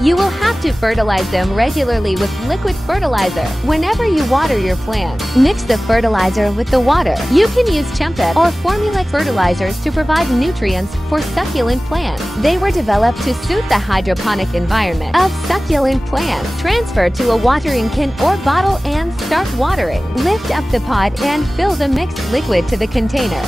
You will have to fertilize them regularly with liquid fertilizer whenever you water your plants. Mix the fertilizer with the water. You can use Chempet or Formulex fertilizers to provide nutrients for succulent plants. They were developed to suit the hydroponic environment of succulent plants. Transfer to a watering can or bottle and start watering. Lift up the pot and fill the mixed liquid to the container,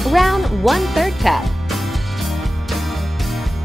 Round one third cup.